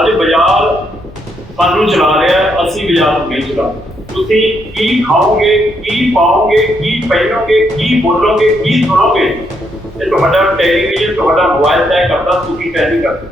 ਅੱਜ ਬਾਜ਼ਾਰ ਸਾਨੂੰ ਚਲਾ ਰਿਹਾ ਹੈ, ਅਸੀਂ ਬਾਜ਼ਾਰ ਨੂੰ ਨਹੀਂ ਚਲਾ ਤੁਸੀਂ ਕੀ ਖਾਓਗੇ ਕੀ ਪਾਓਗੇ ਕੀ ਪਹਿਨੋਗੇ ਕੀ ਬੋਲੋਗੇ ਕੀ ਸੁਣੋਗੇ? ਇਹ ਤੁਹਾਡਾ ਟੈਲੀਵਿਜ਼ਨ ਤੁਹਾਡਾ ਮੋਬਾਈਲ ਤੈਅ ਕਰਦਾ ਤੁਸੀਂ ਤੈਅ ਨਹੀਂ ਕਰਦੇ।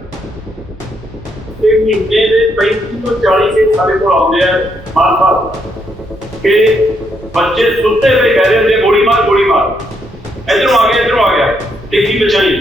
ਤੇ ਮਹੀਨੇ ਦੇ 35 ਤੋਂ 40 ਕੇ ਸਾਡੇ ਕੋਲ ਆਉਂਦੇ ਆ ਮਾਰ ਸਾਹਿਬ ਕਿ ਬੱਚੇ ਸੁੱਤੇ ਪਏ ਕਹਿ ਰਹੇ ਹੁੰਦੇ ਗੋਲੀ ਮਾਰ ਗੋਲੀ ਮਾਰ। ਇਧਰੋਂ ਆ ਗਿਆ ਇਧਰੋਂ ਆ ਗਿਆ। ਦੇਖੀ ਬਚਾਈ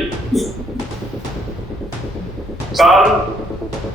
ਕਾਰਨ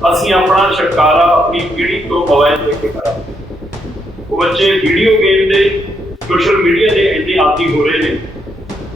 ਅਸੀਂ ਆਪਣਾ ਛੁਟਕਾਰਾ ਆਪਣੀ ਪੀੜ੍ਹੀ ਤੋਂ ਮੋਬਾਈਲ ਦੇ ਕੇ ਕਰਾਂਗੇ। ਉਹ ਬੱਚੇ ਵੀਡੀਓ ਗੇਮ ਦੇ ਸੋਸ਼ਲ ਮੀਡੀਆ ਦੇ ਇੰਨੇ ਆਦੀ ਹੋ ਰਹੇ ਨੇ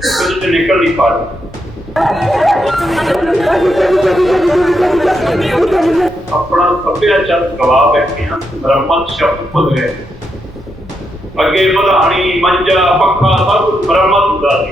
ਕਿ ਉਹਦੇ ਨਿਕਲ ਨਹੀਂ ਪਾ ਰਹੇ। ਆਪਣਾ ਸੱਭਿਆਚਾਰ ਗਵਾ ਬੈਠੇ ਹਾਂ ਬ੍ਰਹਮਤ ਸ਼ਬਦ ਭੁੱਲ ਗਏ। ਅੱਗੇ ਵਧਾਣੀ ਮੰਜਾ, ਪੱਖਾ, ਸਭ ਕੁਝ ਬ੍ਰਹਮਤ ਹੁੰਦਾ ਸੀ।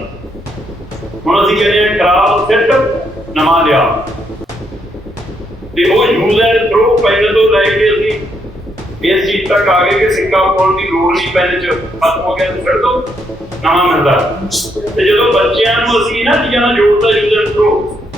ਹੁਣ ਅਸੀਂ ਕਹਿੰਦੇ ਹਾਂ, ਕਰਾਲ ਸਿੱਟ ਨਵਾਂ ਲਿਆ ਤੇ ਉਹ ਯੂਜ਼ ਐਂਡ ਥਰੋ ਪੈਨ ਤੋਂ ਲੈ ਕੇ ਅਸੀਂ ਇਸ ਚੀਜ਼ ਤੱਕ ਆ ਗਏ ਕਿ ਸਿੱਕਾ ਪਾਉਣ ਦੀ ਲੋੜ ਨਹੀਂ ਪੈਨ ਚ। ਖਤਮ ਹੋ ਗਿਆ ਤੇ ਫਿਰ ਤੋਂ ਨਵਾਂ ਮਿਲਦਾ। ਤੇ ਜਦੋਂ ਬੱਚਿਆਂ ਨੂੰ ਅਸੀਂ ਇਹਨਾਂ ਚੀਜ਼ਾਂ ਨਾਲ ਜੋੜਦਾ ਯੂਜ਼ ਐਂਡ ਥਰੋ,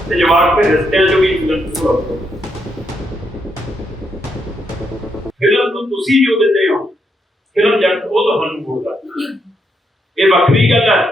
ਤੇ ਜਵਾਬ ਫਿਰ ਰਸਤਿਆਂ ਚੋਂ ਵੀ ਯੂਜ਼ ਐਂਡ ਥਰੋ ਫਿਲਮ ਨੂੰ ਤੁਸੀਂ ਜੋ ਦਿੰਦੇ ਹੋ, ਫਿਲਮ ਜੱਟ ਉਹ ਤੁਹਾਨੂੰ ਬੋਲਦਾ ਇਹ ਵੱਖਰੀ ਗੱਲ ਹੈ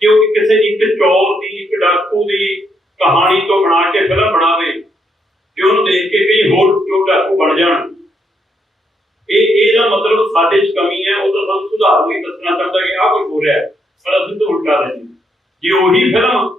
ਕਿ ਉਹ ਕਿਸੇ ਦੀ ਇੱਕ ਚੋਰ ਦੀ, ਇੱਕ ਡਾਕੂ ਦੀ ਕਹਾਣੀ ਤੋਂ ਬਣਾ ਕੇ ਫਿਲਮ ਬਣਾਵੇ ਕਿ ਉਹਨੂੰ ਦੇਖ ਕੇ ਕਈ ਹੋਰ ਚੋਰ ਡਾਕੂ ਬਣ ਜਾਣ। ਇਹ ਇਹਦਾ ਮਤਲਬ ਸਾਡੇ 'ਚ ਕਮੀ ਹੈ, ਉਹ ਤਾਂ ਸਾਨੂੰ ਸੁਧਾਰ ਲਈ ਦੱਸਣਾ ਚਾਹੁੰਦਾ ਕਿ ਆਹ ਕੁਝ ਹੋ ਰਿਹਾ ਹੈ, ਪਰ ਅਸੀਂ ਤਾਂ ਉਲਟਾ ਰਹੇ ਜੇ ਉਹੀ ਫਿਲਮ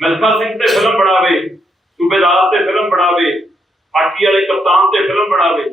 ਮਿਲਖਾ ਸਿੰਘ ਤੇ ਫਿਲਮ ਬਣਾਵੇ, ਸੂਬੇਦਾਰ ਤੇ ਫਿਲਮ ਬਣਾਵੇ, ਹਾਕੀ ਵਾਲੇ ਕਪਤਾਨ ਤੇ ਫਿਲਮ ਬਣਾਵੇ,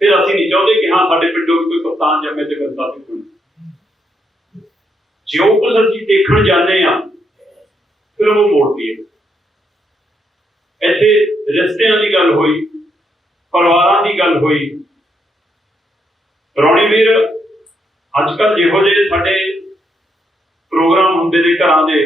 ਫਿਰ ਅਸੀਂ ਨਹੀਂ ਚਾਹੁੰਦੇ ਕਿ ਹਾਂ ਸਾਡੇ ਪਿੰਡੋਂ ਕੋਈ ਕਪਤਾਨ ਜੰਮੇ ਤੇ ਬੰਦਾ ਸੀ ਕੋਈ। ਜੇ ਉਹ ਕੁਝ ਅਸੀਂ ਦੇਖਣ ਜਾਂਦੇ ਆ ਫਿਲਮ ਉਹ ਮੋੜਦੀ ਹੈ। ਇੱਥੇ ਰਿਸ਼ਤਿਆਂ ਦੀ ਗੱਲ ਹੋਈ, ਪਰਿਵਾਰਾਂ ਦੀ ਗੱਲ ਹੋਈ। ਰੌਣੀ ਵੀਰ ਅੱਜ ਕੱਲ ਜਿਹੋ ਜਿਹੇ ਸਾਡੇ ਪ੍ਰੋਗਰਾਮ ਹੁੰਦੇ ਨੇ ਘਰਾਂ ਦੇ,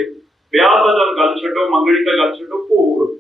ਵਿਆਹ ਦਾ ਤਾਂ ਗੱਲ ਛੱਡੋ, ਮੰਗਣੀ ਦਾ ਗੱਲ ਛੱਡੋ, ਭੋਗ।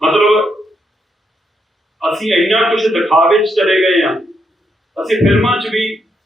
ਮਤਲਬ ਅਸੀਂ ਇੰਨਾ ਕੁਝ ਦਿਖਾਵੇ 'ਚ ਚਲੇ ਗਏ ਆ ਅਸੀਂ ਫਿਲਮਾਂ 'ਚ ਵੀ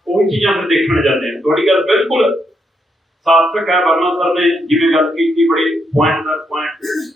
ਉਹੀ ਚੀਜ਼ਾਂ ਫਿਰ ਦੇਖਣ ਜਾਂਦੇ ਆ ਤੁਹਾਡੀ ਗੱਲ ਬਿਲਕੁਲ ਸਾਰਥਕ ਹੈ, ਵਰਮਾ ਸਰ ਨੇ ਜਿਵੇਂ ਗੱਲ ਕੀਤੀ, ਬੜੇ ਪੁਆਇੰਟ ਦਾ ਪੁਆਇੰਟ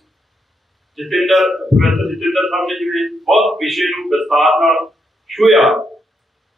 ਜਤਿੰਦਰ ਪ੍ਰੋਫੈਸਰ ਜਤਿੰਦਰ ਸਾਹਿਬ ਨੇ ਜਿਵੇਂ ਬਹੁਤ ਵਿਸ਼ੇ ਨੂੰ ਵਿਸਤਾਰ ਨਾਲ ਛੂਇਆ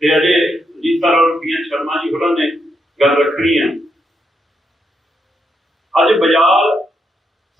ਤੇ ਅਜੇ ਅਜੀਤ ਸਰ ਪੀਐਨ ਸ਼ਰਮਾ ਜੀ ਹੋਰਾਂ ਨੇ ਗੱਲ ਰੱਖਣੀ ਹੈ। ਅੱਜ ਬਾਜ਼ਾਰ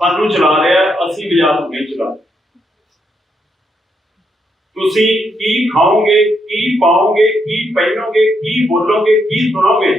ਸਾਨੂੰ ਚਲਾ ਰਿਹਾ ਅਸੀਂ ਬਾਜ਼ਾਰ ਨੂੰ ਨਹੀਂ ਚਲਾ ਤੁਸੀਂ ਕੀ ਖਾਓਗੇ, ਕੀ ਪਾਓਗੇ, ਕੀ ਪਹਿਨੋਗੇ, ਕੀ ਬੋਲੋਗੇ, ਕੀ ਸੁਣੋਗੇ,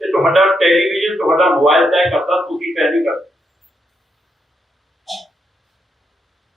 ਇਹ ਤੁਹਾਡਾ ਟੈਲੀਵਿਜ਼ਨ, ਤੁਹਾਡਾ ਮੋਬਾਈਲ ਤੈਅ ਕਰਦਾ, ਤੁਸੀਂ ਤੈਅ ਨਹੀਂ ਕਰਦੇ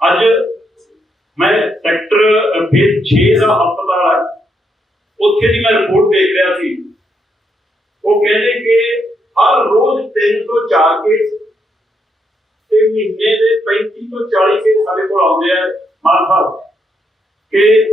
ਅੱਜ ਮੈਂ ਸੈਕਟਰ ਫੇਸ 6 ਦਾ ਹਸਪਤਾਲ ਹੈ ਉੱਥੇ ਦੀ ਮੈਂ ਰਿਪੋਰਟ ਦੇਖ ਰਿਹਾ ਸੀ। ਉਹ ਕਹਿੰਦੇ ਕਿ ਹਰ ਰੋਜ਼ 3 ਤੋਂ 4 ਕੇਸ ਤੇ ਮਹੀਨੇ ਦੇ 35 ਤੋਂ 40 ਕੇਸ ਸਾਡੇ ਕੋਲ ਆਉਂਦੇ ਆ ਮਾਨ ਸਾਹਿਬ। ਕਿ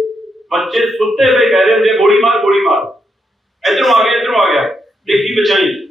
ਬੱਚੇ ਸੁੱਤੇ ਪਏ ਕਹਿ ਰਹੇ ਹੁੰਦੇ ਗੋਲੀ ਮਾਰ ਗੋਲੀ ਮਾਰ। ਇਧਰੋਂ ਆ ਗਿਆ, ਇਧਰੋਂ ਆ ਗਿਆ। ਦੇਖੀ ਬਚਾਈ।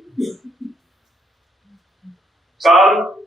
ਕਾਰਨ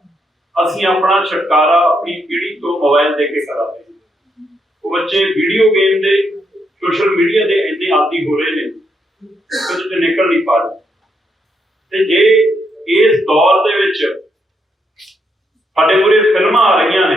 ਅਸੀਂ ਆਪਣਾ ਛੁਟਕਾਰਾ ਆਪਣੀ ਪੀੜ੍ਹੀ ਤੋਂ ਮੋਬਾਈਲ ਦੇ ਕੇ ਕਰਾਂਗੇ। ਉਹ ਬੱਚੇ ਵੀਡੀਓ ਗੇਮ ਦੇ ਸੋਸ਼ਲ ਮੀਡੀਆ ਦੇ ਇੰਨੇ ਆਦੀ ਹੋ ਰਹੇ ਨੇ ਕਿ ਉਹਦੇ ਨਿਕਲ ਨਹੀਂ ਪਾ ਰਹੇ। ਤੇ ਜੇ ਇਸ ਦੌਰ ਦੇ ਵਿੱਚ ਸਾਡੇ ਮੂਰੇ ਫਿਲਮਾਂ ਆ ਰਹੀਆਂ ਨੇ,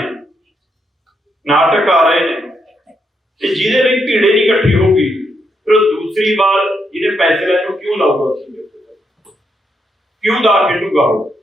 ਨਾਟਕ ਆ ਰਹੇ ਨੇ, ਤੇ ਜਿਹਦੇ ਲਈ ਭੀੜੇ ਨਹੀਂ ਇਕੱਠੀ ਹੋਊਗੀ, ਫਿਰ ਦੂਸਰੀ ਵਾਰ ਜਿਹਨੇ ਪੈਸੇ ਲੈਣ ਨੂੰ ਕਿਉਂ ਲਾਊਗਾ? ਉਸ ਦੇ ਉੱਤੇ? ਕਿਉਂ ਦਾ ਖੇਡੂਗਾ ਉਹ?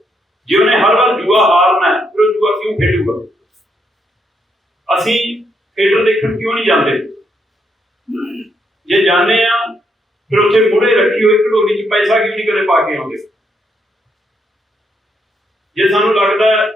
ਜੇ ਉਹਨੇ ਹਰ ਵਾਰ ਜੂਆ ਹਾਰਨਾ ਹੈ, ਫਿਰ ਉਹ ਜੂਆ ਕਿਉਂ ਖੇਡੂਗਾ? ਅਸੀਂ ਥੀਏਟਰ ਦੇਖਣ ਕਿਉਂ ਨਹੀਂ ਜਾਂਦੇ? ਜੇ ਜਾਂਦੇ ਆ ਫਿਰ ਉੱਥੇ ਮੂਹਰੇ ਰੱਖੀ ਹੋਈ ਢੋਲੀ 'ਚ ਪੈਸਾ ਕਿਉਂ ਨਹੀਂ ਕਦੇ ਪਾ ਕੇ ਆਉਂਦੇ? ਜੇ ਸਾਨੂੰ ਲੱਗਦਾ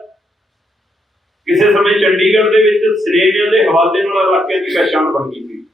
ਕਿਸੇ ਸਮੇਂ ਚੰਡੀਗੜ੍ਹ ਦੇ ਵਿੱਚ ਸਿਨੇਮਿਆਂ ਦੇ ਹਵਾਲੇ ਨਾਲ ਇਲਾਕਿਆਂ ਦੀ ਪਛਾਣ ਬਣ ਗਈ ਸੀ?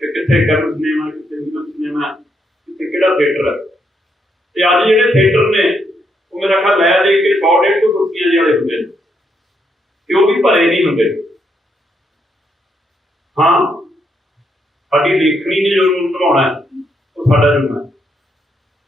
ਕਿ ਕਿੱਥੇ ਕਰਨ ਸਿਨੇਮਾ ਕਿੱਥੇ ਸਿਨੇਮਾ ਕਿੱਥੇ ਕਿਹੜਾ ਥੀਏਟਰ ਹੈ? ਤੇ ਅੱਜ ਜਿਹੜੇ ਥੀਏਟਰ ਨੇ ਉਹ ਮੇਰਾ ਖਿਆਲ ਲੈ ਦੇ ਕੇ 100 150 ਕੁਰਸੀਆਂ ਜਿਹੜੇ ਹੁੰਦੇ ਨੇ। ਤੇ ਉਹ ਵੀ ਭਰੇ ਨਹੀਂ ਹੁੰਦੇ। ਹਾਂ, ਸਾਡੀ ਲੇਖਣੀ ਨੇ ਜੋ ਨਿਭਾਉਣਾ ਹੈ, ਉਹ ਸਾਡਾ ਜੁਰਮ ਹੈ।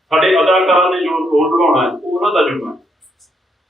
ਸਾਡੇ ਅਦਾਕਾਰਾਂ ਨੇ ਜੋ ਰੋਲ ਨਿਭਾਉਣਾ ਹੈ, ਉਹ ਉਹਨਾਂ ਦਾ ਜੁਰਮ ਹੈ।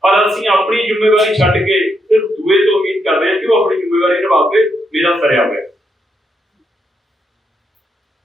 ਪਰ ਅਸੀਂ ਆਪਣੀ ਜ਼ਿੰਮੇਵਾਰੀ ਛੱਡ ਕੇ ਸਿਰਫ ਦੂਏ ਤੋਂ ਉਮੀਦ ਕਰ ਰਹੇ ਹਾਂ ਕਿ ਉਹ ਆਪਣੀ ਜ਼ਿੰਮੇਵਾਰੀ ਨਿਭਾ ਕੇ ਮੇਰਾ ਸਰਿਆ ਹੋਇਆ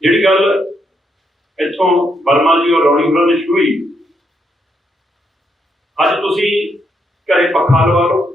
ਜਿਹੜੀ ਗੱਲ ਇੱਥੋਂ ਵਰਮਾ ਜੀ ਔਰ ਰੌਣੀ ਹੋਰਾਂ ਨੇ ਸ਼ੁਰੂ ਹੋਈ ਅੱਜ ਤੁਸੀਂ ਘਰੇ ਪੱਖਾ ਲਵਾ ਲਓ,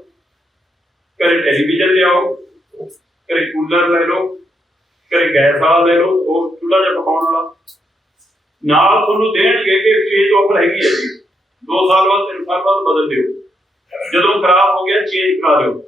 ਘਰੇ ਟੈਲੀਵਿਜ਼ਨ ਲਿਆਓ, ਘਰੇ ਕੂਲਰ ਲੈ ਲਓ, ਘਰੇ ਗੈਸ ਵਾਲਾ ਲੈ ਲਓ ਉਹ ਚੁੱਲ੍ਹਾ ਜਿਹਾ ਪਕਾਉਣ ਵਾਲਾ। ਨਾਲ ਤੁਹਾਨੂੰ ਦੇਣਗੇ ਕਿ ਐਕਸਚੇਂਜ ਆਫਰ ਹੈਗੀ ਹੈ ਜੀ। 2 ਸਾਲ ਬਾਅਦ 3 ਸਾਲ ਬਾਅਦ ਬਦਲ ਦਿਓ। ਜਦੋਂ ਖਰਾਬ ਹੋ ਗਿਆ ਚੇਂਜ ਕਰਾ ਦਿਓ।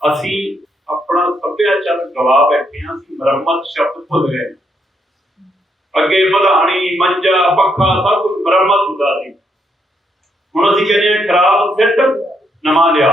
ਅਸੀਂ ਆਪਣਾ ਸੱਭਿਆਚਾਰ ਗਵਾ ਬੈਠੇ ਹਾਂ, ਅਸੀਂ ਮੁਰੰਮਤ ਸ਼ਬਦ ਭੁੱਲ ਗਏ। ਅੱਗੇ ਵਧਾਣੀ, ਮੰਜਾ, ਪੱਖਾ, ਸਭ ਕੁਝ ਮੁਰੰਮਤ ਹੁੰਦਾ ਸੀ। ਹੁਣ ਅਸੀਂ ਕਹਿੰਦੇ ਹਾਂ ਖਰਾਬ ਫਿੱਟ ਨਵਾਂ ਲਿਆ।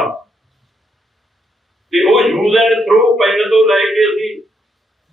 ਤੇ ਉਹ ਯੂਜ਼ ਐਂਡ ਥਰੋ ਪੈਨ ਤੋਂ ਲੈ ਕੇ ਅਸੀਂ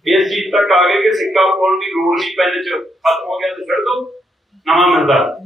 ਇਸ ਚੀਜ਼ ਤੱਕ ਆ ਗਏ ਕਿ ਸਿੱਕਾ ਪਾਉਣ ਦੀ ਲੋੜ ਨਹੀਂ, ਪੈਨ ਚ ਖਤਮ ਹੋ ਗਿਆ ਤੇ ਛੱਡ ਦੋ ਨਵਾਂ ਮਿਲਦਾ।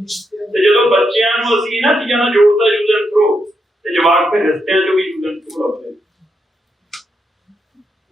ਤੇ ਜਦੋਂ ਬੱਚਿਆਂ ਨੂੰ ਅਸੀਂ ਇਹਨਾਂ ਚੀਜ਼ਾਂ ਨਾਲ ਜੋੜਦਾ ਯੂਜ਼ ਐਂਡ ਥਰੋ ਤੇ ਜਵਾਕ ਫਿਰ ਰਸਤਿਆਂ ਚੋਂ ਵੀ ਯੂਜ਼ ਐਂਡ ਥਰੋ ਲੱਭਦੇ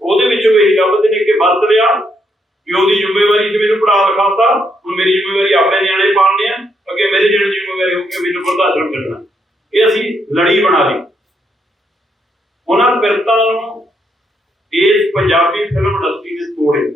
ਉਹਦੇ ਵਿੱਚੋਂ ਇਹ ਲੱਭਦੇ ਨੇ ਕਿ ਵਰਤ ਲਿਆ ਕਿ ਉਹਦੀ ਜ਼ਿੰਮੇਵਾਰੀ ਤੇ ਮੈਨੂੰ ਪੜਾ ਲਿਖਾਤਾ ਹੁਣ ਮੇਰੀ ਜ਼ਿੰਮੇਵਾਰੀ ਆਪਣੇ ਨਿਆਣੇ ਪਾਲਣੇ ਆ। ਅੱਗੇ ਮੇਰੇ ਜਿਹੜੇ ਜ਼ਿੰਮੇਵਾਰੀ ਹੋਊਗੀ ਮੈਨੂੰ ਵਰਤ ਕਰਨਾ। ਇਹ ਅਸੀਂ ਲੜੀ ਬਣਾ ਲਈ। ਉਹਨਾਂ ਪਿਰਤਾਂ ਨੂੰ ਇਸ ਪੰਜਾਬੀ ਫਿਲਮ ਇੰਡਸਟਰੀ ਨੇ ਤੋੜੇ।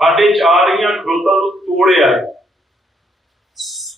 ਸਾਡੇ ਚਾਰੀਆਂ ਖਰੋਤਾਂ ਨੂੰ ਤੋੜਿਆ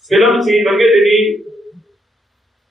ਫਿਲਮ ਸੀ ਲੰਗੇ ਦਿਨੀ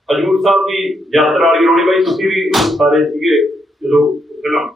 ਹਜੂਰ ਸਾਹਿਬ ਦੀ ਯਾਤਰਾ ਵਾਲੀ ਰੋਣੀ ਬਾਈ, ਤੁਸੀਂ ਵੀ ਸਾਰੇ ਸੀਗੇ ਜਦੋਂ ਫਿਲਮ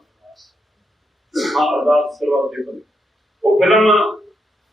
ਹਾਂ ਅਰਦਾਸ ਉਹ ਫਿਲਮ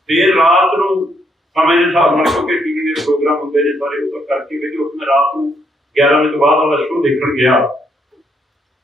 ਦੇਰ ਰਾਤ ਨੂੰ ਸਮੇਂ ਦੇ ਹਿਸਾਬ ਨਾਲ ਕਿਉਂਕਿ ਟੀਵੀ ਦੇ ਪ੍ਰੋਗਰਾਮ ਹੁੰਦੇ ਨੇ ਸਾਰੇ, ਉਹ ਕਰਕੇ ਵੀ ਉਸ ਮੈਂ ਰਾਤ ਨੂੰ 11 ਵਜੇ ਤੋਂ ਬਾਅਦ ਵਾਲਾ ਸ਼ੋਅ ਦੇਖਣ ਗਿਆ।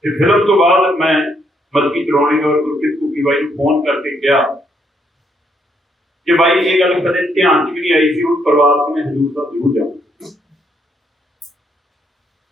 ਤੇ ਫਿਲਮ ਤੋਂ ਬਾਅਦ ਮੈਂ ਮਲਕੀ ਤਰੋਣੀ ਔਰ ਗੁਰਪ੍ਰੀਤ ਕੁਕੀ ਬਾਈ ਨੂੰ ਫੋਨ ਕਰਕੇ ਕਿਹਾ ਕਿ ਬਾਈ, ਇਹ ਗੱਲ ਕਦੇ ਧਿਆਨ 'ਚ ਵੀ ਨਹੀਂ ਆਈ ਸੀ, ਹੁਣ ਪਰਿਵਾਰ ਸਮੇਂ ਹਜ਼ੂਰ ਸਾਹਿਬ ਜ਼ਰੂਰ ਜਾਵਾਂ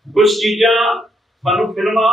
ਕੁਝ ਚੀਜ਼ਾਂ ਸਾਨੂੰ ਫਿਲਮਾਂ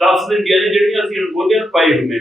ਦੱਸ ਦਿੰਦੀਆਂ ਨੇ, ਜਿਹੜੀਆਂ ਅਸੀਂ ਅਣਗੋਲਿਆਂ 'ਚ ਪਾਈ ਹੁੰਦੇ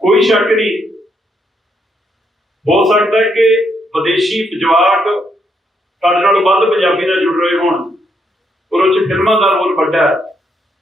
ਕੋਈ ਸ਼ੱਕ ਨਹੀਂ। ਹੋ ਸਕਦਾ ਕਿ ਵਿਦੇਸ਼ੀ ਜਵਾਕ ਸਾਡੇ ਨਾਲੋਂ ਵੱਧ ਪੰਜਾਬੀ ਨਾਲ ਜੁੜ ਰਹੇ ਹੋਣ ਔਰ ਉਹ 'ਚ ਫਿਲਮਾਂ ਦਾ ਰੋਲ ਵੱਡਾ ਹੈ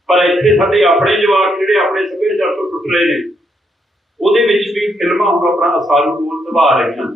ਪਰ ਇੱਥੇ ਸਾਡੇ ਆਪਣੇ ਜਵਾਕ ਜਿਹੜੇ ਆਪਣੇ ਸੱਭਿਆਚਾਰ ਤੋਂ ਟੁੱਟ ਰਹੇ ਨੇ ਉਹਦੇ ਵਿੱਚ ਵੀ ਫਿਲਮਾਂ ਹੁਣ ਆਪਣਾ ਅਸਾਰੂ ਰੋਲ ਨਿਭਾ ਰਹੀਆਂ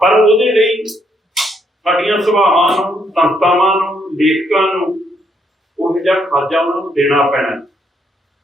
ਪਰ ਉਹਦੇ ਲਈ ਸਾਡੀਆਂ ਸੁਭਾਵਾਂ ਨੂੰ ਸੰਸਥਾਵਾਂ ਨੂੰ ਲੇਖਕਾਂ ਨੂੰ ਉਹ ਜਿਹਾ ਖਾਜਾ ਉਹਨਾਂ ਨੂੰ ਦੇਣਾ ਪੈਣਾ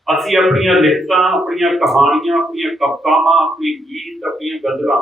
ਅਸੀਂ ਆਪਣੀਆਂ ਲਿਖਤਾਂ ਆਪਣੀਆਂ ਕਹਾਣੀਆਂ ਆਪਣੀਆਂ ਕਵਿਤਾਵਾਂ ਆਪਣੇ ਗੀਤ ਆਪਣੀਆਂ ਗਜ਼ਲਾਂ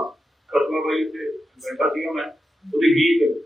ਕਸਮਾ ਬਾਈ ਤੇ ਬੈਠਾ ਸੀਗਾ ਮੈਂ, ਉਹਦੇ ਗੀਤ।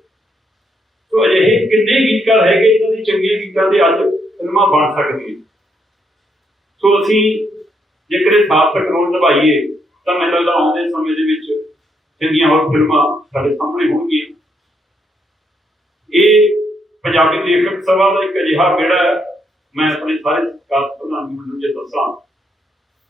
ਸੋ ਅਜਿਹੇ ਕਿੰਨੇ ਗੀਤਕਾਰ ਹੈਗੇ ਇਹਨਾਂ ਦੀ ਚੰਗੀਆਂ ਗੀਤਾਂ ਦੇ ਅੱਜ ਫਿਲਮਾਂ ਬਣ ਸਕਦੀਆਂ। ਸੋ ਅਸੀਂ ਜੇਕਰ ਇਹ ਸਾਰਥਕ ਰੋਲ ਨਿਭਾਈਏ ਤਾਂ ਮੈਨੂੰ ਲੱਗਦਾ ਆਉਂਦੇ ਸਮੇਂ ਦੇ ਵਿੱਚ ਚੰਗੀਆਂ ਹੋਰ ਫਿਲਮਾਂ ਸਾਡੇ ਸਾਹਮਣੇ ਹੋਣਗੀਆਂ। ਇਹ ਪੰਜਾਬੀ ਲੇਖਕ ਸਭਾ ਦਾ ਇੱਕ ਅਜਿਹਾ ਵਿਹੜਾ ਹੈ। ਮੈਂ ਆਪਣੇ ਸਾਰੇ ਸਤਿਕਾਰ ਪ੍ਰਧਾਨ ਮੰਡਲ ਨੂੰ ਦੱਸਾਂ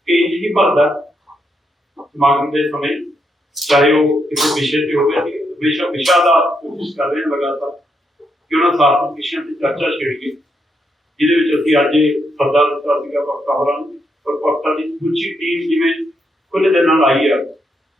ਕਿ ਇੰਜ ਹੀ ਭਰਦਾ ਸਮਾਗਮ ਦੇ ਸਮੇਂ। ਚਾਹੇ ਉਹ ਕਿਸੇ ਵਿਸ਼ੇ ਤੇ ਹੋਵੇ ਅਸੀਂ ਹਮੇਸ਼ਾ ਵਿਸ਼ਾ ਦਾ ਕੋਸ਼ਿਸ਼ ਕਰ ਰਹੇ ਲਗਾਤਾਰ ਕਿ ਉਹਨਾਂ ਸਾਰਥਕ ਵਿਸ਼ਿਆਂ ਤੇ ਚਰਚਾ ਛੇੜੀਏ ਜਿਹਦੇ ਵਿੱਚ ਅਸੀਂ ਅੱਜ ਇਹ ਸੱਦਾ ਵਕਤਾ ਹੋਰਾਂ ਪਰ ਵਕਤਾ ਦੀ ਦੂਜੀ ਟੀਮ ਜਿਵੇਂ ਖੁੱਲ੍ਹ ਦੇ ਨਾਲ ਆਈ ਆ,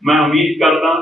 ਮੈਂ ਉਮੀਦ ਕਰਦਾ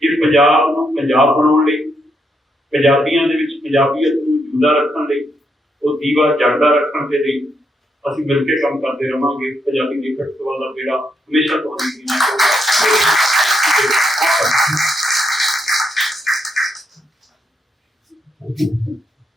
ਕਿ ਪੰਜਾਬ ਨੂੰ ਪੰਜਾਬ ਬਣਾਉਣ ਲਈ, ਪੰਜਾਬੀਆਂ ਦੇ ਵਿੱਚ ਪੰਜਾਬੀਅਤ ਨੂੰ ਜੁਦਾ ਰੱਖਣ ਲਈ, ਉਹ ਦੀਵਾ ਜਗਦਾ ਰੱਖਣ ਦੇ ਲਈ ਅਸੀਂ ਮਿਲ ਕੇ ਕੰਮ ਕਰਦੇ ਰਵਾਂਗੇ। ਪੰਜਾਬੀ ਲੇਖਕ ਸਭਾ ਦਾ ਬੇੜਾ ਹਮੇਸ਼ਾ ਤੁਹਾਡੀ ਟੀਮ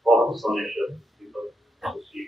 ਬਹੁਤ ਸੋਹਣੇ ਸ਼ਬਦ ਦੀ ਤੁਸੀਂ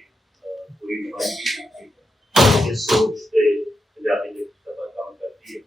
ਪੂਰੀ ਨਿਭਾਈ ਇਸ ਸੋਚ ਤੇ ਪੰਜਾਬੀ ਦੇ ਸਭਾ ਕੰਮ ਕਰਦੀ ਹੈ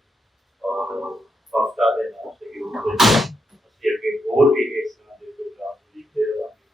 ਔਰ ਹਫਤਾ ਦੇ ਨਾਲ ਸਹਿਯੋਗ ਦੇ ਅਸੀਂ ਅੱਗੇ ਹੋਰ ਵੀ ਇਸ ਤਰ੍ਹਾਂ ਦੇ ਪ੍ਰੋਗਰਾਮ ਲਿਖਦੇ ਰਹਾਂਗੇ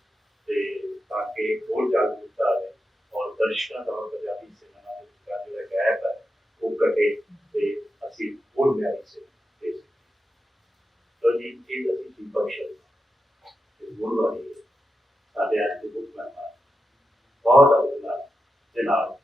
ਤੇ ਤਾਂ ਕਿ ਹੋਰ ਜਾਗਰੂਕਤਾ ਆਵੇ ਔਰ ਦਰਸ਼ਕਾਂ ਦਾ ਵਿਚਕਾਰ ਜਿਹੜਾ ਗੈਪ ਹੈ ਉਹ ਘਟੇ ਤੇ ਅਸੀਂ ਹੋਰ ਮਿਆਰੀ ਸੇ ਦੇ ਸਕੀਏ ਤੋ ਜੀ ਇਹ ਅਸੀਂ ਦੀਪਕ ਸ਼ਰਮਾ ਇਸ ਗੁਰਦੁਆਰੇ ਸਾਡੇ ਅੱਜ ਦੇ ਮੁੱਖ ਮਹਿਮਾਨ ਬਹੁਤ ਅਵਿਨਾਸ਼ ਜਨਾਬ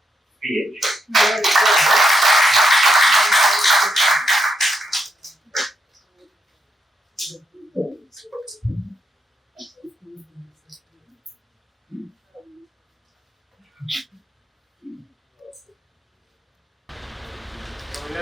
ਪੀ ਐਚ ਸਾਰਿਆਂ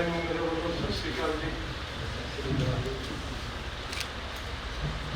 ਨੂੰ ਮੇਰੇ ਵੱਲੋਂ ਸਤਿ ਸ਼੍ਰੀ ਅਕਾਲ ਜੀ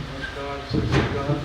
ਨਮਸਕਾਰ ਸਤਿ ਸ਼੍ਰੀ ਅਕਾਲ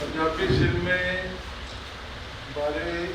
ਪੰਜਾਬੀ ਸਿਨੇਮੇ ਬਾਰੇ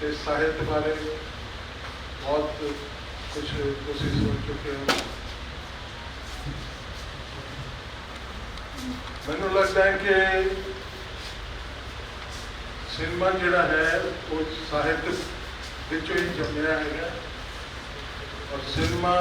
ਤੇ ਸਾਹਿਤ ਬਾਰੇ ਬਹੁਤ ਕੁਝ ਤੁਸੀਂ ਸੋਚ ਚੁੱਕੇ ਹੋ ਮੈਨੂੰ ਲੱਗਦਾ ਹੈ ਕਿ ਸਿਨੇਮਾ ਜਿਹੜਾ ਹੈ ਉਹ ਸਾਹਿਤ ਵਿੱਚੋਂ ਹੀ ਜੰਮਿਆ ਹੈਗਾ ਔਰ ਸਿਨੇਮਾ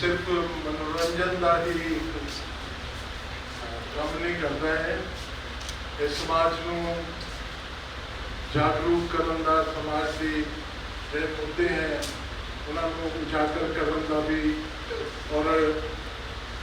ਸਿਰਫ ਮਨੋਰੰਜਨ ਦਾ ਹੀ ਕੰਮ ਨਹੀਂ ਕਰਦਾ ਹੈ ਇਹ ਸਮਾਜ ਨੂੰ ਜਾਗਰੂਕ ਕਰਨ ਦਾ ਸਮਾਜ ਦੀ ਜਿਹੜੇ ਮੁੱਦੇ ਹੈ ਉਹਨਾਂ ਨੂੰ ਉਜਾਗਰ ਕਰਨ ਦਾ ਵੀ, ਔਰ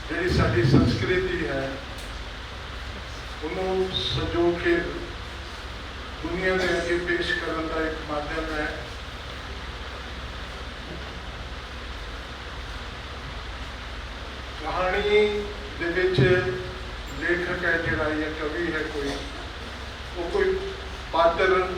ਜਿਹੜੀ ਸਾਡੀ ਸੰਸਕ੍ਰਿਤੀ ਹੈ, ਉਹਨੂੰ ਸਜੋ ਕੇ ਦੁਨੀਆ ਦੇ ਅੱਗੇ ਪੇਸ਼ ਕਰਨ ਦਾ ਇੱਕ ਮਾਧਿਅਮ ਹੈ। ਕਹਾਣੀ ਦੇ ਵਿੱਚ ਲੇਖਕ ਹੈ ਜਿਹੜਾ, ਜਾਂ ਕਵੀ ਹੈ ਕੋਈ, ਉਹ ਕੋਈ ਪਾਤਰ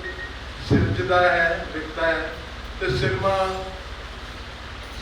ਸਿਰਜਦਾ ਹੈ, ਲਿਖਦਾ ਹੈ, ਤੇ ਸਿਨੇਮਾ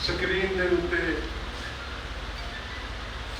ਸਕਰੀਨ ਦੇ ਉੱਤੇ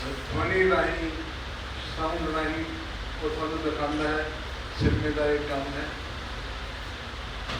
ਧਵਨੀ ਰਾਹੀਂ ਸਾਊਂਡ ਰਾਹੀਂ ਉਹ ਤੁਹਾਨੂੰ ਦਿਖਾਉਂਦਾ ਹੈ ਸਿਨੇਮੇ ਦਾ ਇਹ ਕੰਮ ਹੈ।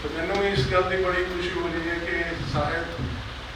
ਤੇ ਮੈਨੂੰ ਇਸ ਗੱਲ ਦੀ ਬੜੀ ਖੁਸ਼ੀ ਹੋ ਰਹੀ ਹੈ ਕਿ ਸਾਹਿਤ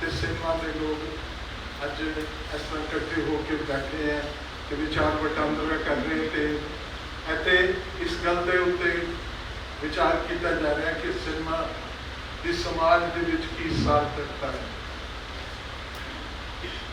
ਤੇ ਸਿਨੇਮਾ ਦੇ ਲੋਕ ਅੱਜ ਇਸ ਤਰ੍ਹਾਂ ਇਕੱਠੇ ਹੋ ਕੇ ਬੈਠੇ ਹੈ ਤੇ ਵਿਚਾਰ ਵਟਾਂਦਰਾ ਕਰ ਰਹੇ ਤੇ ਅਤੇ ਇਸ ਗੱਲ ਦੇ ਉੱਤੇ ਵਿਚਾਰ ਕੀਤਾ ਜਾ ਰਿਹਾ ਕਿ ਸਿਨੇਮਾ ਦੀ ਸਮਾਜ ਦੇ ਵਿੱਚ ਕੀ ਸਾਰਥਕਤਾ ਹੈ।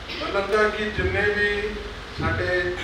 ਮੈਨੂੰ ਕਿ ਜਿੰਨੇ ਵੀ ਸਾਡੇ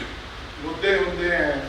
ਮੁੱਦੇ ਹੁੰਦੇ ਹੈ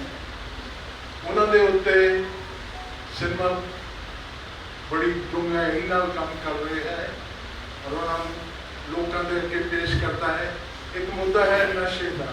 ਉਹਨਾਂ ਦੇ ਉੱਤੇ ਸਿਨੇਮਾ ਬੜੀ ਡੂੰਘਾਈ ਨਾਲ ਕੰਮ ਕਰ ਰਿਹਾ ਹੈ ਔਰ ਉਹਨਾਂ ਨੂੰ ਲੋਕਾਂ ਦੇ ਅੱਗੇ ਪੇਸ਼ ਕਰਦਾ ਹੈ। ਇੱਕ ਮੁੱਦਾ ਹੈ ਨਸ਼ੇ ਦਾ।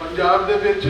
ਪੰਜਾਬ ਦੇ ਵਿੱਚ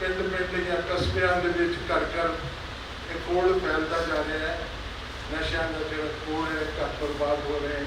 ਪਿੰਡ ਪਿੰਡ ਜਾਂ ਕਸਬਿਆਂ ਦੇ ਵਿੱਚ ਘਰ ਘਰ ਇਹ ਕੋਲ ਫੈਲਦਾ ਜਾ ਰਿਹਾ ਨਸ਼ਿਆਂ ਦਾ ਜਿਹੜਾ ਕੋੜ ਹੈ ਘਰ ਬਰਬਾਦ ਹੋ ਰਹੇ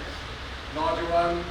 ਨੌਜਵਾਨ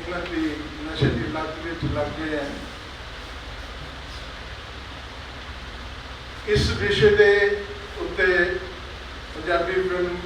ਇਹਨਾਂ ਦੀ ਨਸ਼ੇ ਦੀ ਲੱਤ ਵਿੱਚ ਲੱਗ ਗਏ ਹੈ। ਇਸ ਵਿਸ਼ੇ ਦੇ ਉੱਤੇ ਪੰਜਾਬੀ ਫਿਲਮ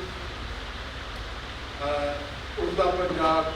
ਅਹ, ਪੰਜਾਬ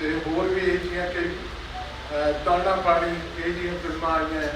ਤੇ ਹੋਰ ਵੀ ਇਹ ਜਿਹੀਆਂ ਕਿ ਅਹ, ਤਾਣਾ ਪਾਣੀ ਇਹ ਜਿਹੀਆਂ ਫਿਲਮਾਂ ਆਈਆਂ।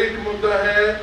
ਫਿਰ ਇੱਕ ਮੁੱਦਾ ਹੈ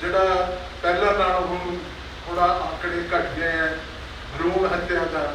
ਜਿਹੜਾ ਪਹਿਲਾਂ ਨਾਲੋਂ ਹੁਣ ਥੋੜਾ ਆਂਕੜੇ ਘਟ ਗਏ ਹੈ ਭਰੂਣ ਹੱਤਿਆ ਦਾ।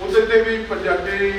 ਉਹਦੇ ਤੇ ਵੀ ਪੰਜਾਬੀ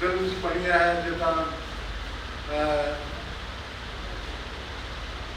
ਫਿਲਮਸ ਬਣੀਆਂ ਹੈ ਜਿੱਦਾਂ ਅਹ,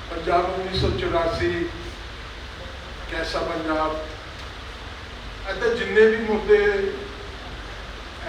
ਪੰਜਾਬ 1984 ਕੈਸਾ ਪੰਜਾਬ ਅਤੇ ਜਿੰਨੇ ਵੀ ਮੁੱਦੇ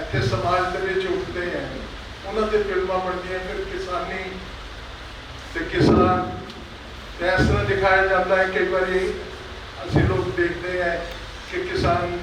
ਇੱਥੇ ਸਮਾਜ ਦੇ ਵਿੱਚ ਉੱਠਦੇ ਹੈ। ਉਹਨਾਂ ਤੇ ਫਿਲਮਾਂ ਬਣਦੀਆਂ, ਫਿਰ ਕਿਸਾਨੀ ਤੇ ਕਿਸਾਨ। ਤੇ ਇਸ ਤਰ੍ਹਾਂ ਦਿਖਾਇਆ ਜਾਂਦਾ ਹੈ, ਕਈ ਵਾਰੀ ਅਸੀਂ ਲੋਕ ਦੇਖਦੇ ਹੈ ਕਿ ਕਿਸਾਨ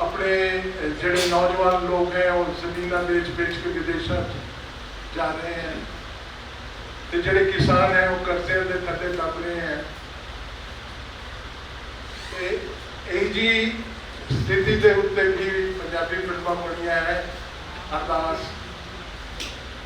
ਆਪਣੇ ਜਿਹੜੇ ਨੌਜਵਾਨ ਲੋਕ ਹੈ, ਉਹ ਜ਼ਮੀਨਾਂ ਵੇਚ ਵੇਚ ਕੇ ਵਿਦੇਸ਼ਾਂ 'ਚ ਜਾ ਰਹੇ ਹੈ। ਤੇ ਜਿਹੜੇ ਕਿਸਾਨ ਹੈ, ਉਹ ਕਰਜ਼ੇ ਦੇ ਥੱਲੇ ਦੱਬ ਰਹੇ ਹੈ। ਤੇ ਇਹ ਜੀ ਸਥਿਤੀ ਦੇ ਉੱਤੇ ਵੀ ਪੰਜਾਬੀ ਫਿਲਮਾਂ ਬਣੀਆਂ ਹੈ। ਅਰਦਾਸ।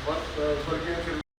ਵਰਗੀਆਂ ਫਿਲਮਾਂ